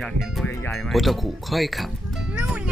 อยากเห็นตัวใหญ่ๆไหมโอตาคุค่อยขับ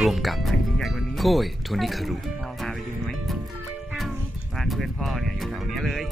รวมกับไหนมีใหญ่กว่านี้โคยโทนิคารุพ่อพาไปดูไหมบ้านเพื่อนพ่อเนี่ยอยู่แถวเนี้ยเลย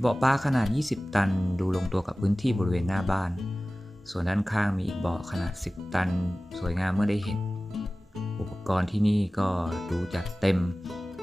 เบาะปลาขนาด 20 ตันดูลงตัวกับพื้นที่บริเวณหน้าบ้าน ส่วนด้านข้างมีอีกเบาะขนาด 10 ตัน สวยงามเมื่อได้เห็น อุปกรณ์ที่นี่ก็ดูจัดเต็ม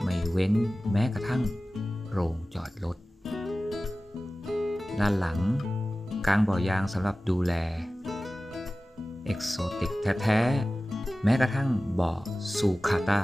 ไม่เว้นแม้กระทั่งโรงจอดรถ ด้านหลังกลางบ่อยางสำหรับดูแล เอกโซติกแท้ๆ แม้กระทั่งบ่อซูคาตา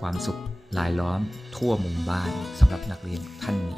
ความสุขลายล้อมทั่วมุมบ้านสำหรับนักเรียนท่านนี้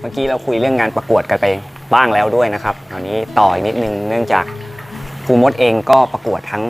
เมื่อกี้เราคุยเรื่องงานประกวดกันไปบ้างแล้วด้วยนะครับตอนนี้ต่ออีกนิดนึงเนื่องจากครูมดเองก็ประกวดทั้ง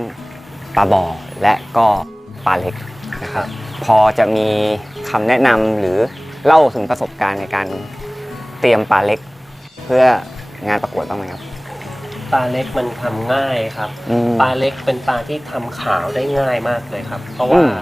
ปลาบ่อและก็ปลาเล็กนะครับ พอจะมีคำแนะนำหรือ เล่าถึงประสบการณ์ในการเตรียมปลาเล็ก เพื่องานประกวดบ้างไหมครับ ปลาเล็กมันทำง่ายครับ อืม ปลาเล็กเป็นปลาที่ทำขาวได้ง่ายมากเลยครับ เพราะว่าอืม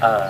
เอ่อ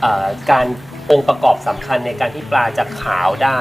เอ่อการองค์ประกอบสำคัญในการที่ปลาจะขาวได้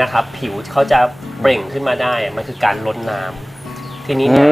นะครับ ผิวเขาจะเปล่งขึ้นมาได้มันคือการล้นน้ำทีนี้อืเนี่ย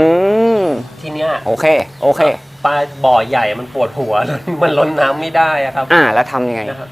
มทีเนี้ยโอเค โอเค ปลาบ่อใหญ่มันปวดหัว มันล้นน้ำไม่ได้อะครับอ่า แล้วทำยังไงนะครับ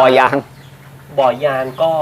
บ่อยาง บ่อยางก็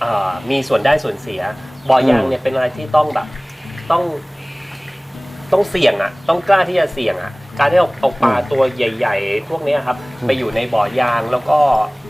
เอ่อมีส่วนได้ส่วนเสีย บ่อยางอืมเนี่ยเป็นอะไรที่ต้องแบบต้องต้องเสี่ยงอะ ต้องกล้าที่จะเสี่ยงอะ การที่เอาเอาปลาตัวใหญ่ ๆ พวกเนี้ยครับ ไปอยู่ในบ่อยางแล้วก็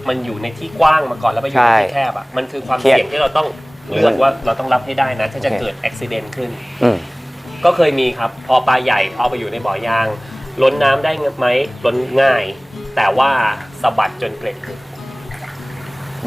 มันอยู่ในที่กว้างมาก่อนแล้วไปอยู่ในที่แคบอะมันคือความเสี่ยงที่เราต้องเลือกว่าเราต้องรับให้ได้นะถ้าจะเกิดอุบิเหตุขึ้น อืม ก็เคยมีครับ พอปลาใหญ่เอาไปอยู่ในบ่อยาง ล้นน้ำได้ไหมล้นง่าย แต่ว่าสะบัดจนเกล็ดหลุด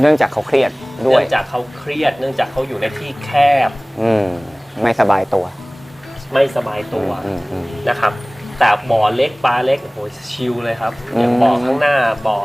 เนื่องจากเขาเครียดด้วเนื่ยองจากเขาเครียด เนื่องจากเขาอยู่ในที่แคบอืมไม่สบายตัวไม่สบายตัวอืมอืม นะครับ แต่บ่อเล็กปลาเล็กโอ้โหชิลเลยครับอืมอย่างบ่อข้างหน้าบ่อ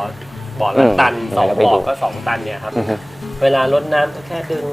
บ่อละอืมตันสองเดี๋ยวเราไปบ่อดู ก็สองตันเนี่ยครับ อือฮึเวลาลดน้ำก็แค่ดึง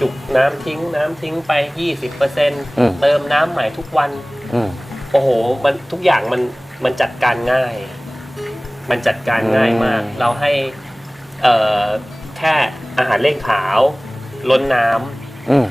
จุกน้ำทิ้งน้ำทิ้งไป 20%เติมน้ำใหม่ทุกวัน อืม โอ้โห มันทุกอย่างมันมันจัดการง่าย มันจัดการง่ายมาก อืม เราให้เอ่อ แค่อาหารเล่งขาวล้นน้ำอืม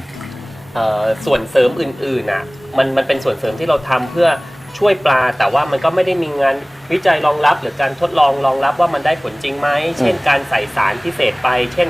เอ่อส่วนเสริมอื่นๆอะมันมันเป็นส่วนเสริมที่เราทำเพื่อช่วยปลา แต่ว่ามันก็ไม่ได้มีงานวิจัยรองรับ หรือการทดลองรองรับว่ามันได้ผลจริงไหมเช่นการใส่สารพิเศษไป เช่น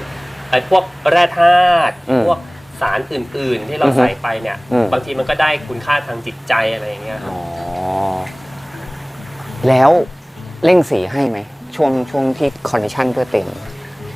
ไอ้พวกแร่ธาตุอืมพวกสารอื่น ๆ ที่เราอือฮึใส่ไปเนี่ย อืม บางทีมันก็ได้คุณค่าทางจิตใจอะไรอย่างเงี้ยครับ อ๋อ แล้วเร่งสีให้ไหมช่วงช่วงที่คอนดิชันเพื่อเต็มห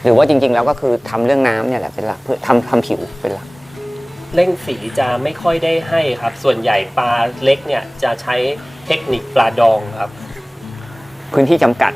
รือว่าจริง ๆ แล้วก็คือทำเรื่องน้ำเนี่ยแหละเป็นหลักเพื่อทำทำผิวเป็นหลัก เร่งสีจะไม่ค่อยได้ให้ครับ ส่วนใหญ่ปลาเล็กเนี่ยจะใช้เทคนิคปลาดองครับ พื้นที่จำกัด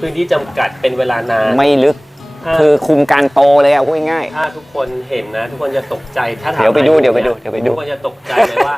พื้นที่จำกัดเป็นเวลานานไม่ลึกถ้าคือคุมการโตเลยอะพูดง่ายถ้าทุกคนเห็นนะ ทุกคนจะตกใจถ้าถามเดี๋ยวไปดูอาเดี๋ยวไปดูเดี๋ยวไปดูทุกคนจะตกใจเลยว่า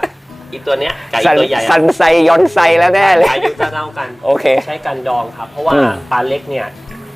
อีตัวเนี้ยกับอีสันตัวใหญ่อะสันไซยอนไซแล้วแน่เลยอายุจะเท่ากันโอเค ใช้การดองครับ เพราะว่าอืมปลาเล็กเนี่ย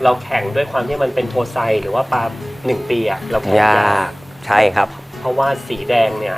เราแข่งด้วยความที่มันเป็นโทไซหรือว่าปลาหนึ่งปีอะเราแข่งยากใช่ครับ เพราะว่าสีแดงเนี่ย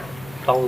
ต้อง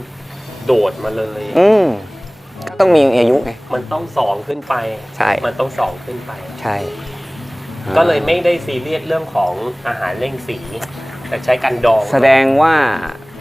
โดดมาเลย อืมก็ต้องมีอายุไงมันต้องสองขึ้นไป ใช่ มันต้องสองขึ้นไป ใช่ก็เลยไม่ได้ซีเรียสเรื่องของอาหารเร่งสี แต่ใช้การดองแสดงว่า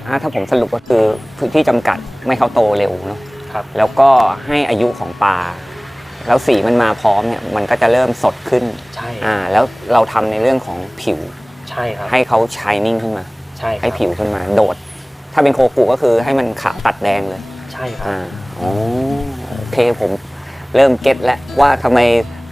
อ่าถ้าผมสรุปก็คือพื้นที่จำกัดไม่ให้เขาโตเร็วเนาะครับ แล้วก็ให้อายุของปลา แล้วสีมันมาพร้อมเนี่ยมันก็จะเริ่มสดขึ้นใช่อ่าแล้วเราทำในเรื่องของผิว ใช่ครับให้เขาชายนิ่งขึ้นมา ใช่ครับให้ผิวขึ้นมาโดด ถ้าเป็นโคกุก็คือให้มันขาวตัดแดงเลย ใช่ครับอ่าอ๋อโอเคผมเริ่มเก็ตแล้วว่าทำไม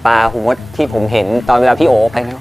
ปลาหูมดที่ผมเห็นตอนเวลาพี่โอไปแล้ว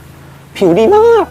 ผิวดีมาก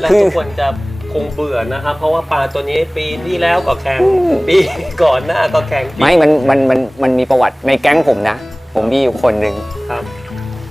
และคือทุกคนจะคงเบื่อนะครับ เพราะว่าปลาตัวนี้ปีที่แล้วก็แข่งปีก่อนหน้าก็แข่งไม่มันมันมันมันมีประวัติในแก๊งผมนะ ผมมีอยู่คนหนึ่งครับ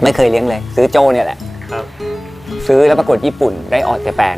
ไม่เคยเลี้ยงเลย ซื้อโจเนี่ยแหละ ครับซื้อแล้วปรากฏญี่ปุ่นได้ออกเจแปน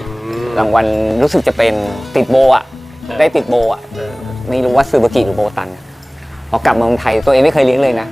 อืมรางวัลรู้สึกจะเป็นติดโบอะ ได้ติดโบอะเออไม่รู้ว่าซูบากิหรือโบตันอะพอกลับมาเมืองไทยตัวเองไม่เคยเลี้ยงเลยนะ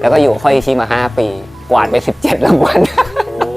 แล้วก็อยู่ค่อยชิมา 5 ปี กวาดไป 17รางวัลโอ้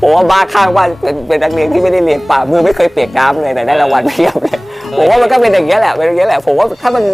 ผมว่าบ้าข้างบ้านเป็นเป็นนักเรียนที่ไม่ได้เรียนป่ามือไม่เคยเปียกน้ำเลยแต่ได้รางวัลเพียบเลยผมว่ามันก็เป็นอย่างเงี้ยแหละเป็นอย่างเงี้ยแหละผมว่าถ้ามัน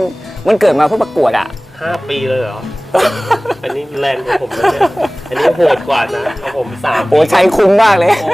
มันเกิดมาเพื่อประกวดอะ ห้าปีเลยเหรอ อันนี้แรงกว่าผมนะเนี่ยอันนี้โหดกว่านะของผมสามโอ้ใช้คุ้มมากเลย โอ้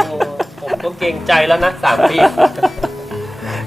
ผมก็เกรงใจแล้วนะสามปี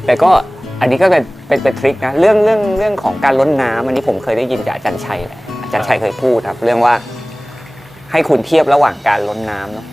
แต่ก็อันนี้ก็เป็นเป็นเป็นทริคนะ เรื่องเรื่องเรื่องของการล้นน้ำอันนี้ผมเคยได้ยินจากอาจารย์ชัยแหละอาจารย์ชัยเคยพูดครับ เรื่องว่าให้คุณเทียบระหว่างการล้นน้ำเนาะ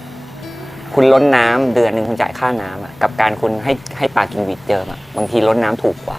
คุณล้นน้ำเดือนหนึ่งคุณจ่ายค่าน้ำอะกับการคุณให้ให้ปลากินวีดเจิมอะบางทีล้นน้ำถูกกว่า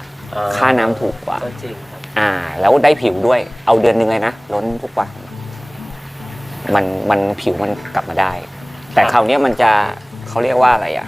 ค่าน้ำถูกกว่า ก็จริงครับ อ่า แล้วได้ผิวด้วย เอาเดือนหนึ่งเลยนะล้นทุกวันมันมันผิวมันกลับมาได้ แต่คราวเนี้ยมันจะเขาเรียกว่าอะไรอะ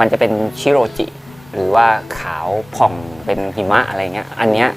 มันจะเป็นชิโรจิ หรือว่าขาวผ่องเป็นหิมะอะไรเงี้ย อันเนี้ย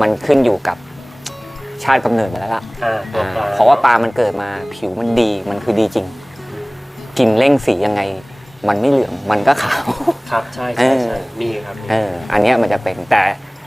มันขึ้นอยู่กับชาติกำเนิดมาแล้วล่ะอ่าตัวปลาอ่าเพราะว่าปลามันเกิดมาผิวมันดีมันคือดีจริง กินเร่งสียังไง มันไม่เหลืองมันก็ขาว ครับใช่ใช่ใช่มีครับมีเอออันเนี้ยมันจะเป็นแต่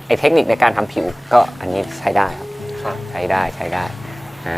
ไอเทคนิคในการทำผิวก็อันนี้ใช้ได้ครับครับ ใช้ได้ใช้ได้อ่า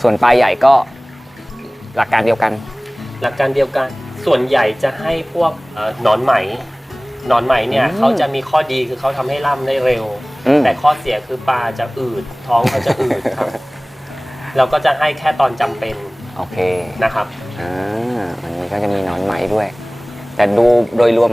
ส่วนปลาใหญ่ก็หลักการเดียวกัน หลักการเดียวกัน ส่วนใหญ่จะให้พวกเอ่อหนอนไหมหนอนไหมเนี่ยอืม เขาจะมีข้อดีคือเขาทำให้ล่ำได้เร็ว อืมแต่ข้อเสียคือปลาจะอืดท้องเขาจะอืดครับ เราก็จะให้แค่ตอนจำเป็นโอเคนะครับ อ่าอันนี้ก็จะมีหนอนไหมด้วย แต่ดูโดยรวม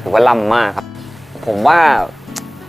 ถือว่าล่ำมากครับ ผมว่า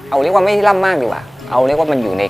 เอาเรียกว่าไม่ล่ำมากดีกว่า เอาเรียกว่ามันอยู่ใน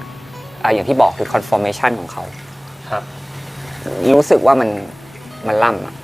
อ่าอย่างที่บอกคือ conformation ของเขา ครับ รู้สึกว่ามันมันล่ำอะ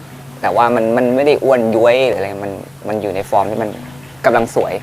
แต่ว่ามันมันไม่ได้อ้วนย้วยหรืออะไร มันมันอยู่ในฟอร์มที่มันกำลังสวย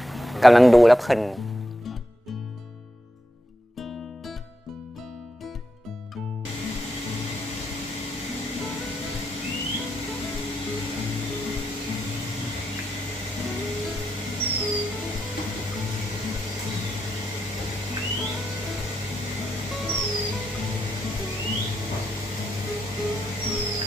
กำลังดูแล้วเพลิน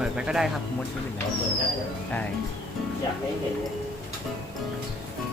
เปิดไปก็ได้ครับมดไป็นไรเปิดได้ได้อยากให้เห็น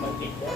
มันปิดได้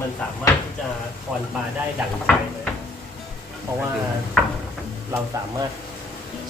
มันสามารถที่จะทอนปลาได้ดั่งใจเลย เพราะว่าเราสามารถ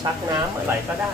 ชักน้ำอะไรก็ได้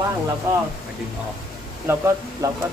ว่างๆแล้วก็มาดึงออก เราก็เราก็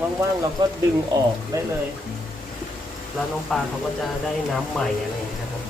ว่างๆเราก็ดึงออกได้เลย แล้วน้องปลาเขาก็จะได้น้ำใหม่อะไรอย่างเงี้ยครับ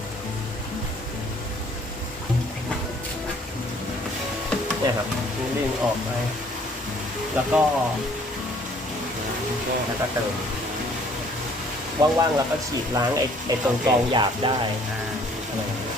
เนี่ยครับดึงออกไป แล้วก็แล้วก็เติม ว่างๆ แล้วก็ฉีดล้างไอ้ไอ้ตรงกรองหยาบได้อ่าอะไรอย่างเงี้ย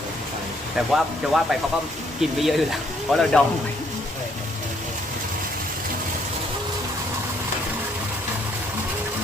แต่ว่าจะว่าไปเขาก็กินไปเยอะอยู่แล้ว เพราะเราดองไว้ใช่ครับใช่ครับ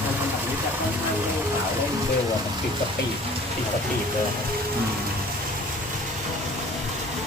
มันทำแบบนี้จะค่อนข้าง ขาวได้เร็วอะครับปิดสปีดปิดสปีดเลยครับอืม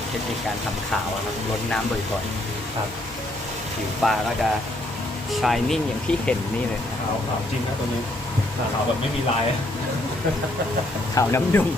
เทคนิคการทำขาวอะครับล้นน้ำบ่อยครับๆผิวปลาก็จะชายนิ่งอย่างที่เห็นนี่เลยขาวขาวจริงนะตัวนี้ขาวแบบไม่มีลายอะขาวน้ำนุ่ม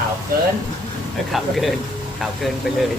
ขาวเกินขาวเกินขาวเกินไปเลย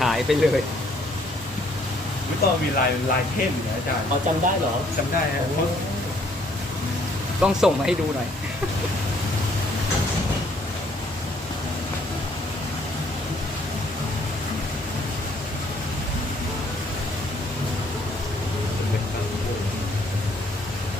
หายไปเลยไม่ต้องมีลายลายเข้มนะอาจารย์พอจำได้เหรอจำได้ฮะเพราะ ต้องส่งมาให้ดูหน่อย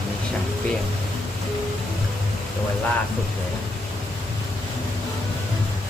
มีแชมเปี้ยนตัวล่าสุดเลยนะ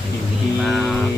ผิวดีมาก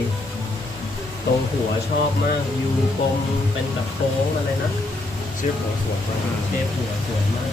ตรงหัวชอบมากยูกลมเป็นแบบโค้งมาเลยนะ เชฟหัวสวยมาก เชฟหัวสวยมาก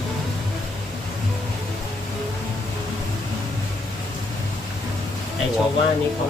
ไอโชว่านี่เขา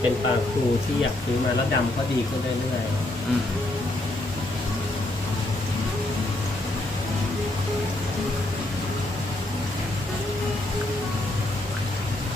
เป็นปลาครูที่อยากซื้อมาแล้วดำก็ดีขึ้นเรื่อยอืม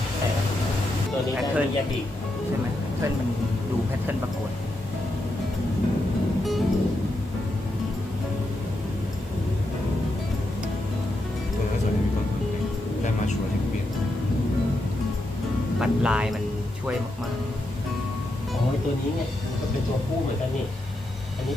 ๆแต่ตัวนี้ได้ละเอียดอีก ใช่ไหมเทิร์นมันดูแพทเทิร์นประกว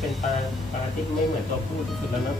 เป็นปลาปลาที่ไม่เหมือนตัวผู้ที่สุดแล้วเนอะ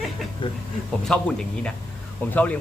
ๆผมชอบหุ่นอย่างนี้นะ ผมชอบเลี้ยง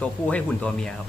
ตัวผู้ให้หุ่นตัวเมียครับ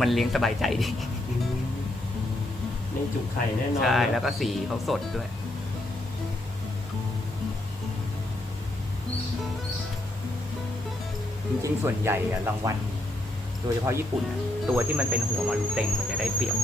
มันเลี้ยงสบายใจดีอืมไม่จุกไข่แน่นอนใช่ แล้วก็สีเขาสดด้วย จริงๆ ส่วนใหญ่อะรางวัล โดยเฉพาะญี่ปุ่นอะตัวที่มันเป็นหัวมารุเต็งมันจะได้เปรียบ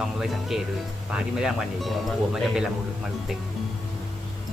ลองไปสังเกตดูปลาที่ไม่ได้รางวัลใหญ่ๆหัวมันจะเป็นมารุมารุเต็ง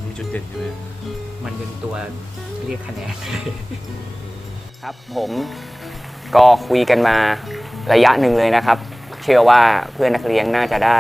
มีจุดเด่นใช่ไหมมันเป็นตัวเรียกคะแนน ครับผมก็คุยกันมาระยะหนึ่งเลยนะครับ เชื่อว่าเพื่อนนักเรียนน่าจะได้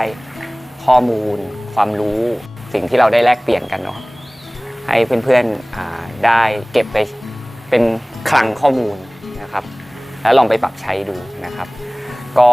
ข้อมูล ความรู้สิ่งที่เราได้แลกเปลี่ยนกันเนาะให้เพื่อนๆอ่าได้เก็บไปเป็นคลังข้อมูลนะครับ แล้วลองไปปรับใช้ดูนะครับ ก็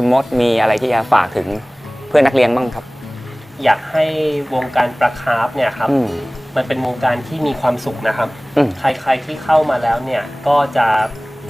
คุณมดมีอะไรที่จะฝากถึงเพื่อนนักเรียนบ้างครับ อยากให้วงการประคาร์ฟเนี่ยครับ อืม มันเป็นวงการที่มีความสุขนะครับ อืม ใครๆที่เข้ามาแล้วเนี่ยก็จะ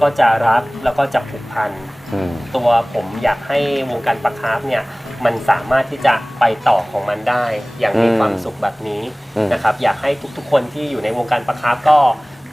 ก็จะรักแล้วก็จะผูกพัน อืม ตัวผมอยากให้วงการประคาร์ฟเนี่ยมันสามารถที่จะไปต่อของมันได้ อย่างมีอืมความสุขแบบนี้อืม นะครับ อยากให้ทุกๆคนที่อยู่ในวงการประคาร์ฟก็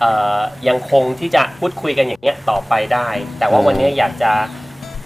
เอ่อยังคงที่จะพูดคุยกันอย่างเงี้ยต่อไปได้ แต่ว่าวันนี้อยากจะ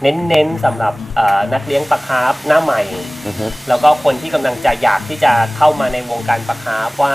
เน้นๆสำหรับเอ่อนักเลี้ยงประคาร์ฟหน้าใหม่ อือฮึ แล้วก็คนที่กำลังจะอยากที่จะเข้ามาในวงการปลาคาร์ฟว่า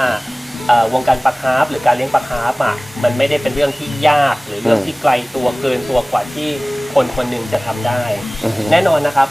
เอ่อวงการปลาคาร์ฟหรือการเลี้ยงปลาคาร์ฟอะมันไม่ได้เป็นเรื่องที่ยากหรือเรื่องอืมที่ไกลตัวเกินตัวกว่าที่คนคนหนึ่งจะทำได้ อือฮึ แน่นอนนะครับ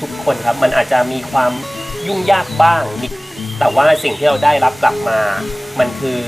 ทุกๆคนครับมันอาจจะมีความยุ่งยากบ้างนิดแต่ว่าสิ่งที่เราได้รับกลับมา มันคือ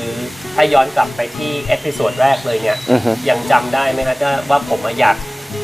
ถ้าย้อนกลับไปที่เอพิโซดแรกเลยเนี่ย อือฮึ ยังจำได้ไหมครับว่าผมอะอยาก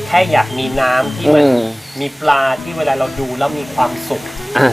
แค่อยากมีน้ำที่มันอืม มีปลาที่เวลาเราดูแล้วมีความสุขอ่า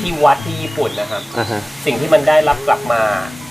ที่วัดที่ญี่ปุ่นนะครับ อ่าฮะสิ่งที่มันได้รับกลับมา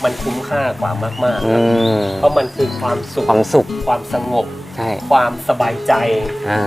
มันคุ้มค่ากว่ามากๆอืครับมเพราะมันคือความสุขความสุขความสงบ ใช่ความสบายใจอ่า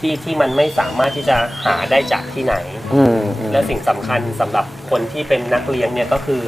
ที่ที่มันไม่สามารถที่จะหาได้จากที่ไหน อืมอืมและสิ่งสำคัญสำหรับคนที่เป็นนักเลี้ยงเนี่ยก็คือ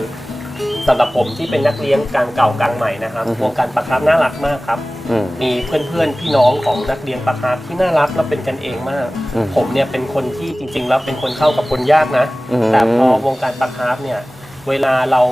สำหรับผมที่เป็นนักเลี้ยงกลางเก่ากลางใหม่นะครับวงการปลาคาร์ฟน่ารักมากครับ อืม มีเพื่อนๆพี่น้องของนักเรียนปลาคาร์ฟที่น่ารักและเป็นกันเองมาก อืมผมเนี่ยเป็นคนที่จริงๆแล้วเป็นคนเข้ากับคนยากนะ อืมแต่พอวงการปลาคาร์ฟเนี่ยเวลาเรา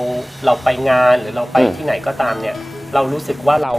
เราไปงานหรือเราไปอืม ที่ไหนก็ตามเนี่ย เรารู้สึกว่าเรา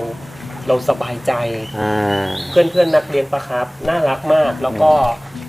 เราสบายใจ อ่า เพื่อนๆนักเรียนปลาคาร์ฟน่ารักมาก แล้วก็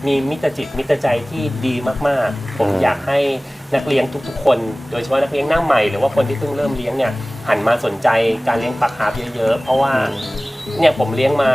มีมิตรจิตมิตรใจที่ดีมากๆ ผมอืม อยากให้ นักเลี้ยงทุก ๆ คน โดยเฉพาะนักเลี้ยงหน้าใหม่หรือว่าคนที่เพิ่งเริ่มเลี้ยงเนี่ยหันมาสนใจการเลี้ยงปลาคาร์ฟเยอะ ๆ เพราะว่าเนี่ยผมเลี้ยงมา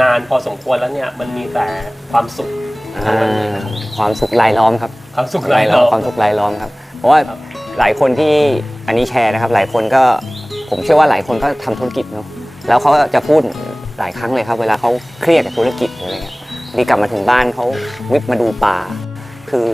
นานพอสมควรแล้วเนี่ยมันมีแต่ความสุขอ่าความสุขรายล้อมครับความสุขรายล้อมความสุขรายล้อมครับ เพราะว่าครับหลายคนที่อันนี้แชร์นะครับ หลายคนก็ผมเชื่อว่าหลายคนก็ทำธุรกิจเนาะแล้วเขาก็จะพูดหลายครั้งเลยครับ เวลาเขาเครียดกับธุรกิจหรืออะไรเงี้ยนี่กลับมาถึงบ้านเขาวิบมาดูปลาคือ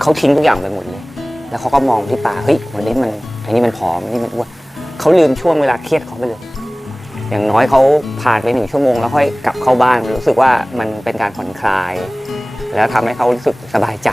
เขาทิ้งทุกอย่างไปหมดเลย แล้วเขาก็มองที่ปลาเฮ้ยวันนี้มันอันนี้มันผอมอันนี้มันอ้วนเขาลืมช่วงเวลาเครียดเขาไปเลย อย่างน้อยเขาผ่านไปหนึ่งชั่วโมงแล้วค่อยกลับเข้าบ้านรู้สึกว่ามันเป็นการผ่อนคลาย แล้วทำให้เขารู้สึกสบายใจ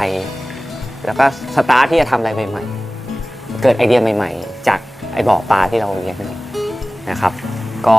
แล้วก็สตาร์ทที่จะทำอะไรใหม่ๆ เกิดไอเดียใหม่ ๆ จากไอบ่อปลาที่เราเลี้ยงนี่นะครับ ก็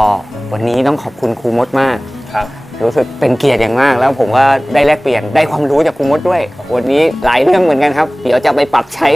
วันนี้ต้องขอบคุณครูมดมากครับ รู้สึกเป็นเกียรติอย่างมาก แล้วผมก็ได้แลกเปลี่ยนได้ความรู้จากครูมดด้วย วันนี้หลายเรื่องเหมือนกันครับ เดี๋ยวจะไปปรับใช้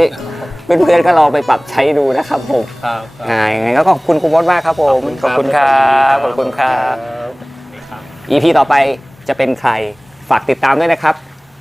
เพื่อนๆก็ลองไปปรับใช้ดูนะครับผมครับอ่ายังไงก็ขอบคุณครูมดมากครับผมขอบคุณครับขอบคุณครับ ครับ EP ต่อไปจะเป็นใครฝากติดตามด้วยนะครับ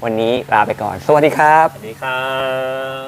วันนี้ลาไปก่อน สวัสดีครับ สวัสดีครั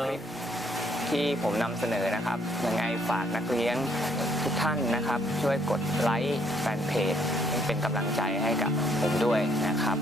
บ ที่ผมนำเสนอนะครับยังไงฝากนักเลี้ยงทุกท่านนะครับ ช่วยกดไลค์แฟนเพจ เป็นกำลังใจให้กับผมด้วยนะครับ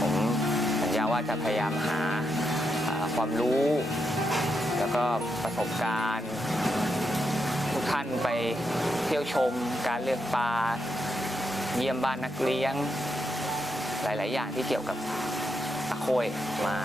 ผมสัญญาว่าจะพยายามหาความรู้ แล้วก็ประสบการณ์ ทุกท่านไปเที่ยวชม การเลือกปลาเยี่ยมบ้านนักเลี้ยง หลาย ๆ อย่างที่เกี่ยวกับตะโคยมา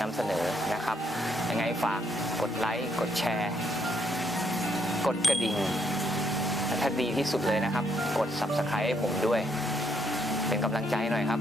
นำเสนอนะครับ ยังไงฝากกดไลค์ กดแชร์ กดกระดิ่ง ถ้าดีที่สุดเลยนะครับ กด subscribe ให้ผมด้วย เป็นกำลังใจหน่อยครับ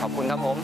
ขอบคุณครับผม